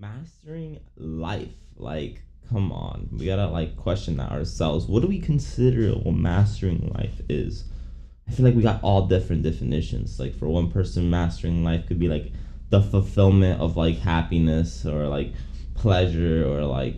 mastering life. Like, come on, we gotta like question that ourselves. What do we consider what mastering life is? I feel like we got all different definitions. Like for one person, mastering life could be like the fulfillment of like happiness or like pleasure or like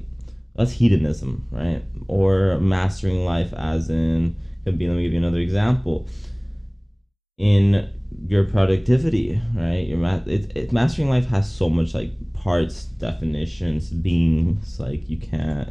that's hedonism, right? Or mastering life as in could be let me give you another example. In your productivity, right? Your ma- it, it, mastering life has so much like parts, definitions, beings. Like you can't.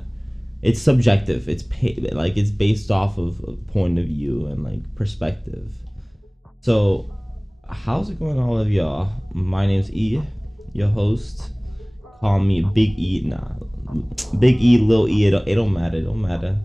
It's subjective. It's pay, like it's based off of a point of view and like perspective. So, how's it going, all of y'all? My name's E, your host. Call me Big E. Nah, Big E, Little E. It, it don't matter. It don't matter.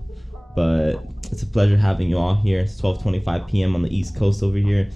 But it's a pleasure having you all here. It's 12:25 p.m. on the East Coast over here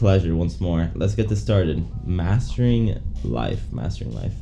pleasure once more. Let's get this started. Mastering life. Mastering life.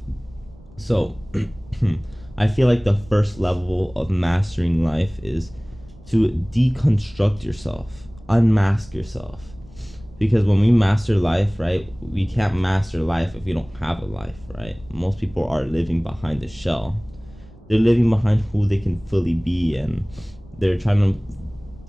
So, I feel like the first level of mastering life is to deconstruct yourself, unmask yourself. Because when we master life, right, we can't master life if we don't have a life, right? Most people are living behind the shell. They're living behind who they can fully be and they're trying to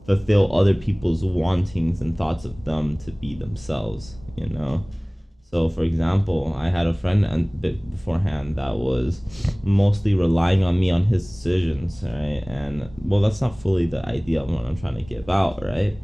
fulfill other people's wantings and thoughts of them to be themselves, you know? So, for example, I had a friend and beforehand that was mostly relying on me on his decisions, right? And well, that's not fully the idea of what I'm trying to give out, right?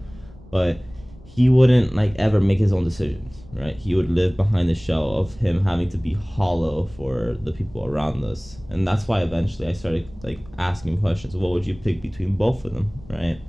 But he wouldn't like ever make his own decisions, right? He would live behind the shell of him having to be hollow for the people around us, and that's why eventually I started like asking questions. What would you pick between both of them, right?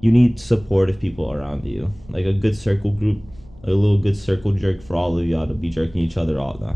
You need supportive people around you, like a good circle group, a little good circle jerk for all of y'all to be jerking each other all that.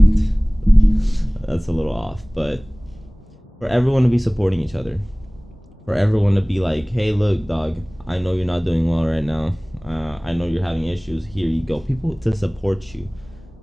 That's a little off, but for everyone to be supporting each other, for everyone to be like, hey, look, dog, I know you're not doing well right now. Uh, I know you're having issues. Here you go. People to support you,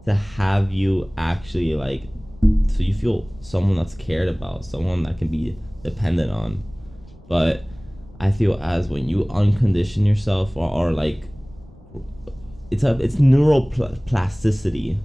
to have you actually like, so you feel someone that's cared about, someone that can be dependent on. But I feel as when you uncondition yourself or, or like it's a it's neuroplasticity,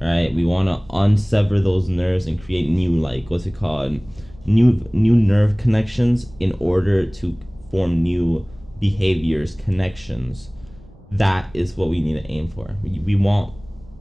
right? We want to unsever those nerves and create new like what's it called, new new nerve connections in order to form new behaviors, connections. That is what we need to aim for. We, we want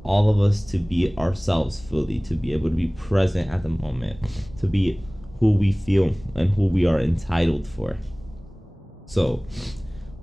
all of us to be ourselves fully, to be able to be present at the moment, to be who we feel and who we are entitled for. So,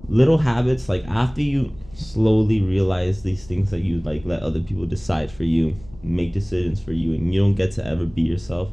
little habits like after you slowly realize these things that you like let other people decide for you, make decisions for you, and you don't get to ever be yourself,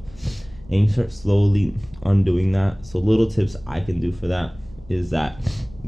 and you start slowly undoing that. So, little tips I can do for that is that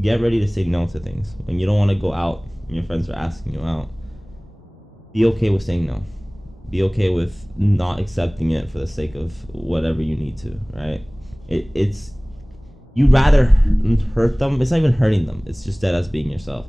get ready to say no to things when you don't want to go out and your friends are asking you out. Be okay with saying no. Be okay with not accepting it for the sake of whatever you need to, right? It, it's you rather hurt them. It's not even hurting them. It's just dead as being yourself.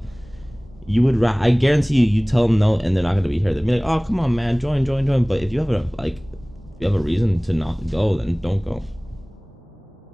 You would. Ra- I guarantee you. You tell them no, and they're not gonna be hurt. They'll be like, "Oh, come on, man, join, join, join." But if you have a like, if you have a reason to not go, then don't go.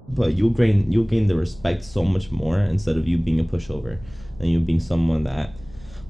But you'll gain you'll gain the respect so much more instead of you being a pushover, and you being someone that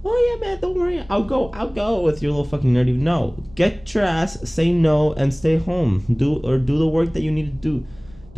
oh yeah, man, don't worry, I'll go, I'll go with your little fucking nerdy. No, get your ass, say no, and stay home. Do or do the work that you need to do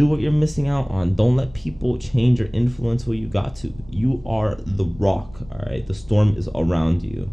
do what you're missing out on. Don't let people change or influence what you got to. You are the rock, all right? The storm is around you.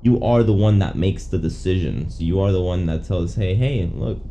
You are the one that makes the decisions. You are the one that tells, hey, hey, look,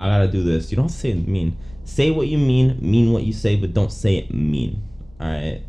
I gotta do this. You don't say it mean. Say what you mean, mean what you say, but don't say it mean. All right.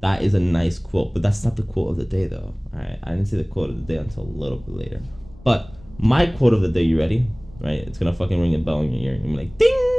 That is a nice quote, but that's not the quote of the day, though. All right. I didn't say the quote of the day until a little bit later. But my quote of the day, you ready? Right? It's gonna fucking ring a bell in your ear. be like, ding!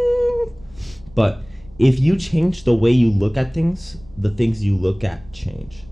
But if you change the way you look at things, the things you look at change,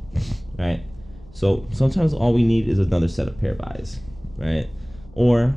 right? So sometimes all we need is another set of pair of eyes, right? Or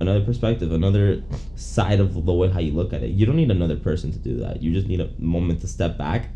another perspective, another side of the way how you look at it. You don't need another person to do that. You just need a moment to step back,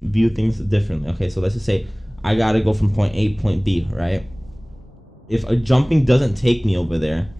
view things differently. Okay, so let's just say I gotta go from point A to point B, right? If a jumping doesn't take me over there,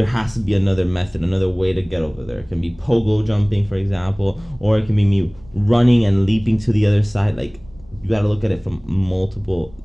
there has to be another method, another way to get over there. It can be pogo jumping, for example, or it can be me running and leaping to the other side. Like you got to look at it from multiple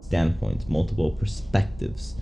standpoints, multiple perspectives,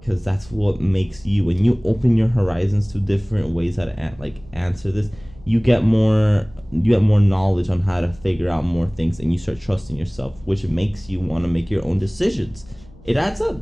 because that's what makes you when you open your horizons to different ways how to an- like answer this you get more you get more knowledge on how to figure out more things and you start trusting yourself which makes you want to make your own decisions it adds up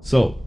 so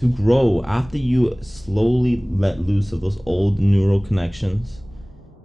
to grow after you slowly let loose of those old neural connections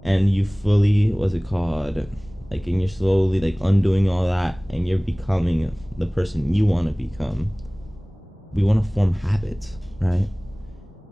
and you fully what's it called? Like and you're slowly like undoing all that and you're becoming the person you want to become. We want to form habits right?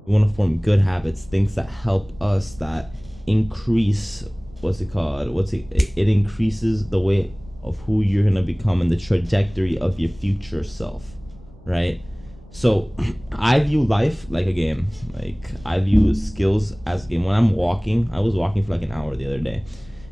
We want to form good habits things that help us that increase what's it called? What's it it increases the way of who you're going to become and the trajectory of your future self right so I view life like a game. Like I view skills as a game. When I'm walking, I was walking for like an hour the other day.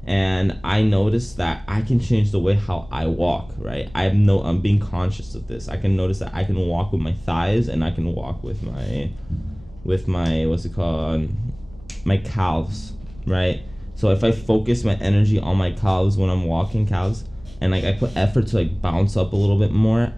And I noticed that I can change the way how I walk, right? I'm no I'm being conscious of this. I can notice that I can walk with my thighs and I can walk with my with my what's it called? My calves, right? So if I focus my energy on my calves when I'm walking calves and like I put effort to like bounce up a little bit more,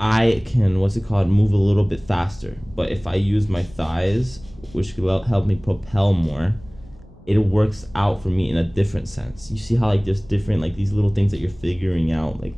I can what's it called move a little bit faster. But if I use my thighs, which could help me propel more, it works out for me in a different sense. You see how like there's different like these little things that you're figuring out. Like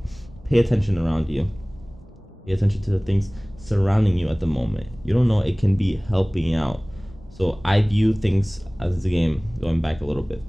pay attention around you. Pay attention to the things surrounding you at the moment. You don't know it can be helping out. So I view things as a game. Going back a little bit.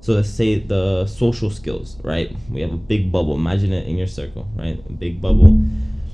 So let's say the social skills, right? We have a big bubble. Imagine it in your circle, right? A big bubble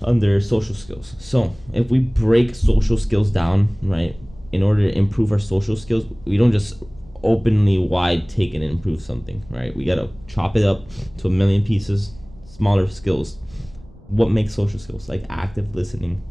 under social skills. So if we break social skills down, right, in order to improve our social skills, we don't just openly wide take and improve something, right? We gotta chop it up to a million pieces, smaller skills. What makes social skills? Like active listening,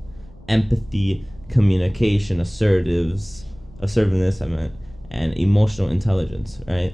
empathy, communication, assertives, assertiveness, I meant, and emotional intelligence, right?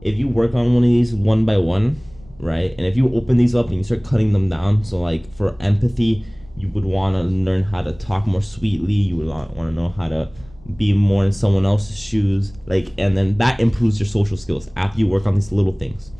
If you work on one of these one by one, right? And if you open these up and you start cutting them down, so like for empathy, you would want to learn how to talk more sweetly. You would want to know how to be more in someone else's shoes, like, and then that improves your social skills after you work on these little things.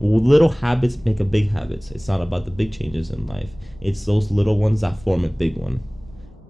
Little habits make a big habits. It's not about the big changes in life. It's those little ones that form a big one.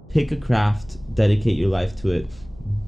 Pick a craft, dedicate your life to it,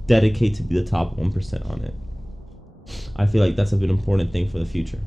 dedicate to be the top 1% on it. I feel like that's an important thing for the future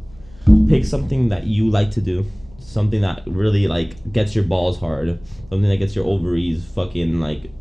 pick something that you like to do. Something that really like gets your balls hard. Something that gets your ovaries fucking like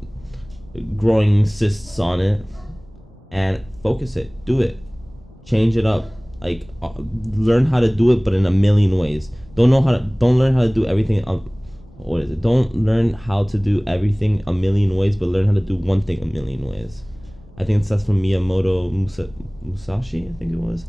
growing cysts on it. And focus it. Do it. Change it up. Like uh, learn how to do it but in a million ways. Don't know how to don't learn how to do everything um, what is it? Don't learn how to do everything a million ways but learn how to do one thing a million ways. I think it's that's from miyamoto Musa, musashi i think it was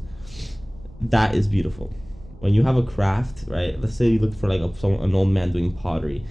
that is beautiful. When you have a craft, right? Let's say you look for like a, some, an old man doing pottery.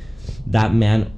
That man,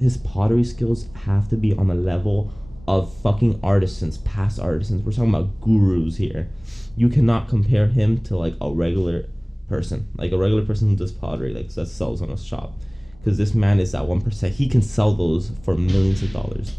his pottery skills have to be on the level of fucking artisans, past artisans. We're talking about gurus here. You cannot compare him to like a regular person, like a regular person who does pottery, like that sells on a shop. Because this man is at one percent. He can sell those for millions of dollars,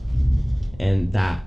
and that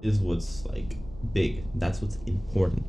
is what's like big. That's what's important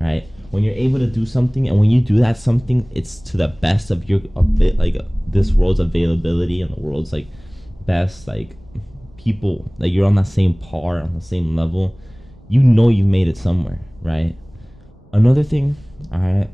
right? When you're able to do something, and when you do that something, it's to the best of your like uh, this world's availability and the world's like best like people like you're on that same par on the same level. You know you made it somewhere, right? Another thing, all right.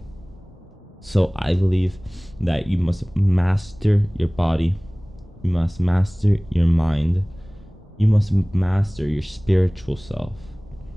So I believe that you must master your body. You must master your mind. You must master your spiritual self.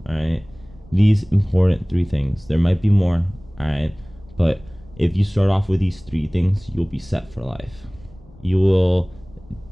All right these important three things. There might be more, alright? But if you start off with these three things, you'll be set for life. You will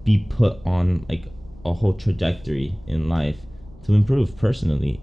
be put on like a whole trajectory in life to improve personally.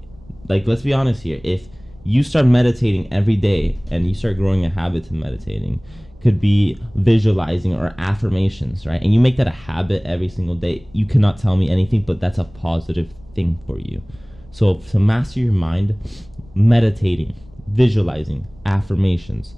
Like, let's be honest here. If you start meditating every day and you start growing a habit to meditating, could be visualizing or affirmations, right? And you make that a habit every single day. You cannot tell me anything, but that's a positive thing for you. So to master your mind, meditating, visualizing, affirmations,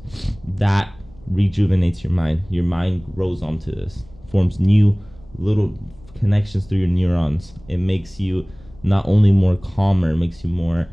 that rejuvenates your mind. Your mind grows onto this, forms new little connections through your neurons. It makes you not only more calmer, it makes you more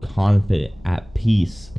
confident, at peace.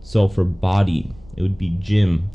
So for body, it would be gym.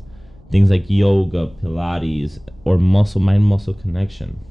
things like yoga, Pilates, or muscle mind muscle connection.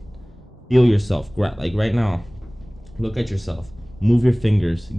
Feel yourself. Like right now, look at yourself. Move your fingers.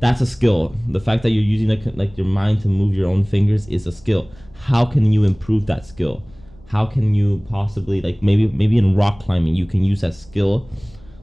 That's a skill. The fact that you're using like, like your mind to move your own fingers is a skill. How can you improve that skill? How can you possibly like maybe maybe in rock climbing you can use that skill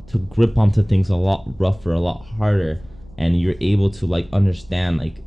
to grip onto things a lot rougher, a lot harder, and you're able to like understand like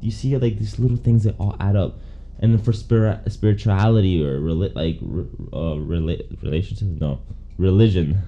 you see like these little things that all add up and for spirit spirituality or like uh, rela- relationships no religion.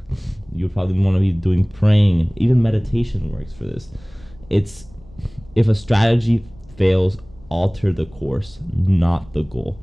You would probably want to be doing praying. Even meditation works for this. It's if a strategy fails alter the course not the goal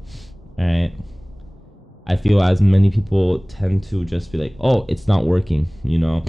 all right? I feel as many people tend to just be like oh it's not working you know?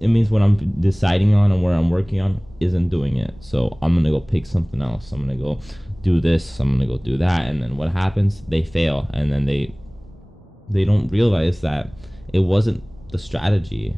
It means what i'm deciding on and where i'm working on isn't doing it. So i'm gonna go pick something else. I'm gonna go do this. I'm gonna go do that. And then what happens? They fail. And then they they don't realize that it wasn't the strategy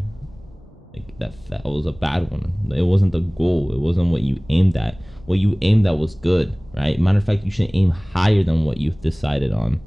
like that that was a bad one. It wasn't the goal. It wasn't what you aimed at. What you aimed at was good right? Matter of fact you should aim higher than what you've decided on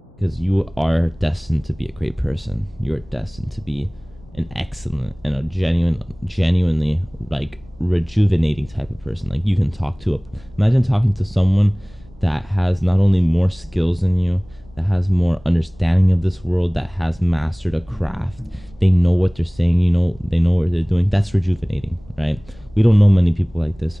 because you are destined to be a great person. You're destined to be an excellent and a genuine genuinely like rejuvenating type of person. Like you can talk to a imagine talking to someone that has not only more skills than you, that has more understanding of this world, that has mastered a craft. They know what they're saying, you know, they know what they're doing. That's rejuvenating, right? We don't know many people like this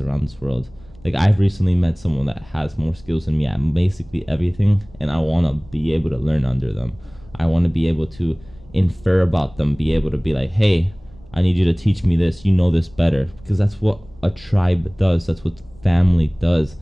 around this world. Like I've recently met someone that has more skills than me at basically everything and I want to be able to learn under them. I want to be able to infer about them, be able to be like, "Hey, I need you to teach me this. You know this better. Because that's what a tribe does. That's what family does.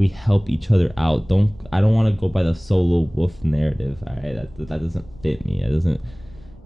We help each other out. Don't I don't want to go by the solo wolf narrative. All right, that that doesn't fit me. It doesn't.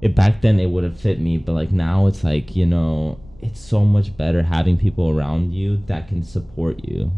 It back then it would have fit me, but like now it's like you know it's so much better having people around you that can support you.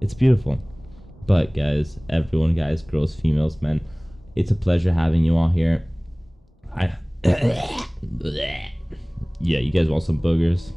It's beautiful. But guys, everyone, guys, girls, females, men, it's a pleasure having you all here. I yeah, you guys want some boogers?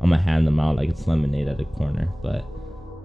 I'm gonna hand them out like it's lemonade at the corner. But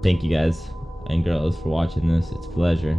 thank you guys and girls for watching this. It's a pleasure.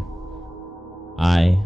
I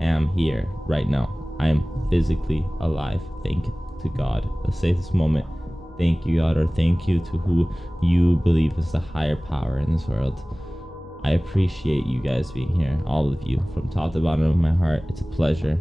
am here right now. I am physically alive. Thank to God. Let's say this moment. Thank you, God, or thank you to who you believe is the higher power in this world. I appreciate you guys being here, all of you, from top to bottom of my heart. It's a pleasure.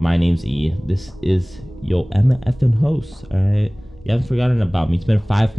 My name's E. This is your effing host. All right, you haven't forgotten about me. It's been five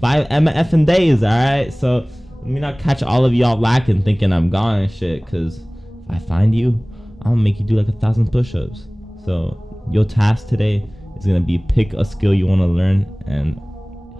five Emma effing days. All right, so let me not catch all of y'all lacking thinking I'm gone and shit. Cause if I find you, I'm gonna make you do like a thousand push-ups. So your task today is gonna be pick a skill you want to learn and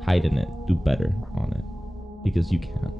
hide in it. Do better on it because you can.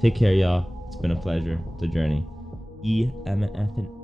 Take care, y'all. It's been a pleasure. The journey. E M F and.